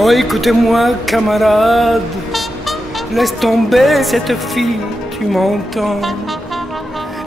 Oh, écoutez-moi, camarade, laisse tomber cette fille, tu m'entends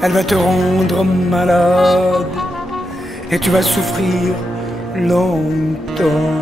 Elle va te rendre malade et tu vas souffrir longtemps.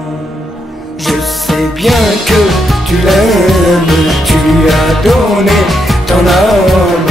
Je sais bien que tu l'aimes, tu lui as donné ton âme,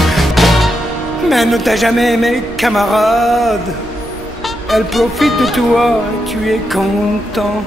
mais elle ne t'a jamais aimé, camarade. Elle profite de toi, tu es content.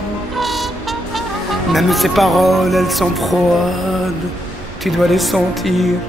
Même ses paroles, elles sont froides, tu dois les sentir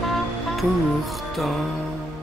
pourtant.